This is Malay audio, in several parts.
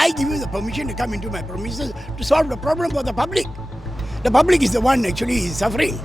I give you the permission to come into my premises to solve the problem for the public. The public is the one actually is suffering.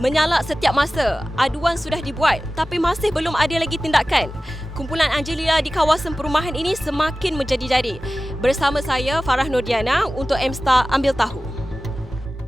Menyalak setiap masa, aduan sudah dibuat tapi masih belum ada lagi tindakan. Kumpulan anjing liar di kawasan perumahan ini semakin menjadi-jadi. Bersama saya Farah Nordiana untuk M-Star Ambil Tahu.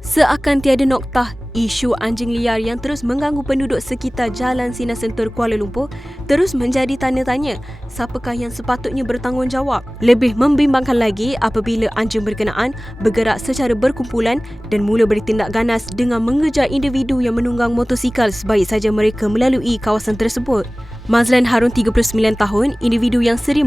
Seakan tiada noktah, isu anjing liar yang terus mengganggu penduduk sekitar Jalan Sinar Sentur Kuala Lumpur terus menjadi tanda tanya siapakah yang sepatutnya bertanggungjawab. Lebih membimbangkan lagi apabila anjing berkenaan bergerak secara berkumpulan dan mula bertindak ganas dengan mengejar individu yang menunggang motosikal sebaik saja mereka melalui kawasan tersebut. Mazlan Harun 39 tahun, individu yang sering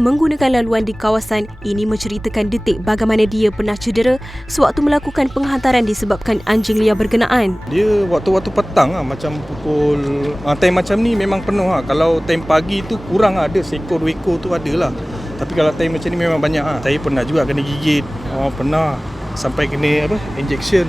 menggunakan laluan di kawasan ini menceritakan detik bagaimana dia pernah cedera sewaktu melakukan penghantaran disebabkan anjing liar berkenaan. Waktu-waktu petang lah macam pukul uh, time macam ni memang penuh lah. Kalau time pagi tu kurang lah, ada seekor dua ekor tu ada lah. Tapi kalau time macam ni memang banyak lah. Saya pernah juga kena gigit. Oh, pernah sampai kena apa? Injection.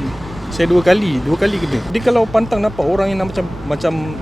Saya dua kali, dua kali kena. Dia kalau pantang nampak orang yang macam macam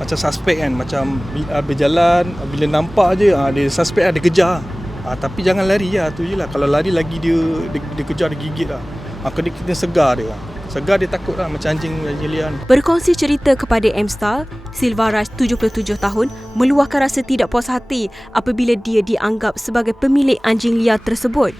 macam suspek kan macam uh, berjalan bila nampak je uh, dia suspek lah dia kejar uh, tapi jangan lari lah tu je lah kalau lari lagi dia dia, dia kejar dia gigit lah uh, kena, kena segar dia lah segar dia takut lah macam anjing liar Berkongsi cerita kepada M-Star, Silva Raj 77 tahun meluahkan rasa tidak puas hati apabila dia dianggap sebagai pemilik anjing liar tersebut.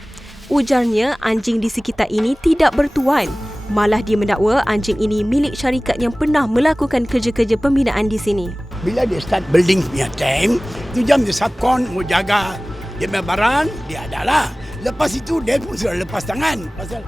Ujarnya anjing di sekitar ini tidak bertuan. Malah dia mendakwa anjing ini milik syarikat yang pernah melakukan kerja-kerja pembinaan di sini. Bila dia start building punya time, tu jam dia subcon mau jaga dia punya barang, dia ada lah. Lepas itu dia pun sudah lepas tangan. Pasal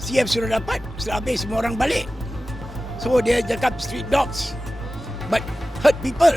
CF sudah dapat, sudah habis semua orang balik. So dia cakap street dogs. But hurt people.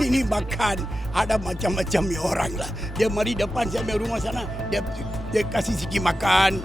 Ini makan ada macam-macam ni orang lah. Dia mari depan saya punya rumah sana, dia dia kasih sikit makan.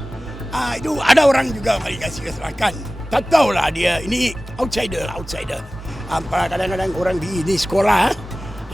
Ah itu ada orang juga mari kasih kasih makan. Tak tahulah dia ini outsider lah, outsider. Ah, kadang-kadang orang di ini sekolah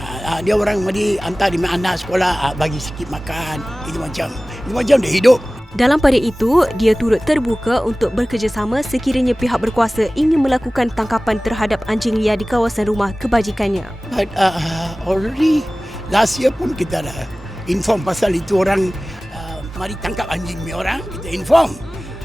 ah, ah, dia orang mari hantar di anak sekolah ah, bagi sikit makan. Itu macam itu macam dia hidup. Dalam pada itu, dia turut terbuka untuk bekerjasama sekiranya pihak berkuasa ingin melakukan tangkapan terhadap anjing liar di kawasan rumah kebajikannya. But uh, already last year pun kita dah inform pasal itu orang uh, mari tangkap anjing ni orang kita inform.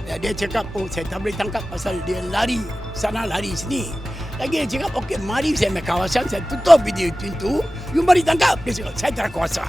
Ya, dia cakap oh saya tak boleh tangkap pasal dia lari sana lari sini. Lagi dia cakap okey mari saya make kawasan saya tutup video pintu you mari tangkap dia cakap saya tak kuasa.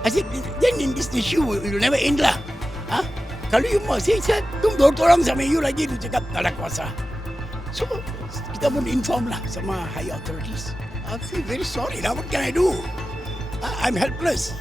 I said then in this issue will never end lah. Ha? Kalau you masih saya tunggu tolong sama you lagi dia cakap tak ada kuasa. So kita pun inform lah sama high authorities. I feel very sorry now. What can I do? I- I'm helpless.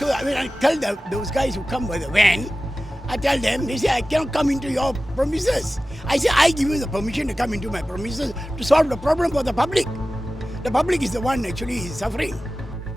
So I mean, I tell the, those guys who come by the van, I tell them, they say, I cannot come into your premises. I say, I give you the permission to come into my premises to solve the problem for the public. The public is the one actually is suffering.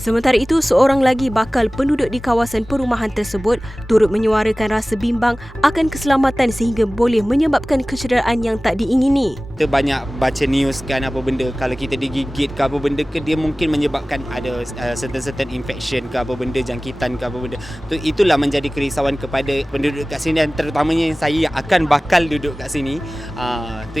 Sementara itu, seorang lagi bakal penduduk di kawasan perumahan tersebut turut menyuarakan rasa bimbang akan keselamatan sehingga boleh menyebabkan kecederaan yang tak diingini. kita banyak baca news kan apa benda kalau kita digigit ke apa benda ke dia mungkin menyebabkan ada uh, certain-certain infection ke apa benda jangkitan ke apa benda. Tu itulah menjadi kerisauan kepada penduduk kat sini dan terutamanya saya yang akan bakal duduk kat sini. Uh, tu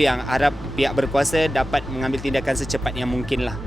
yang harap pihak berkuasa dapat mengambil tindakan secepat yang mungkin lah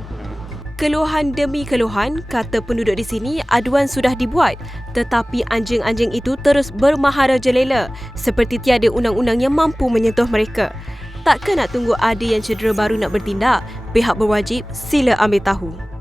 Keluhan demi keluhan, kata penduduk di sini, aduan sudah dibuat. Tetapi anjing-anjing itu terus bermaharajalela seperti tiada undang-undang yang mampu menyentuh mereka. Takkan nak tunggu ada yang cedera baru nak bertindak? Pihak berwajib sila ambil tahu.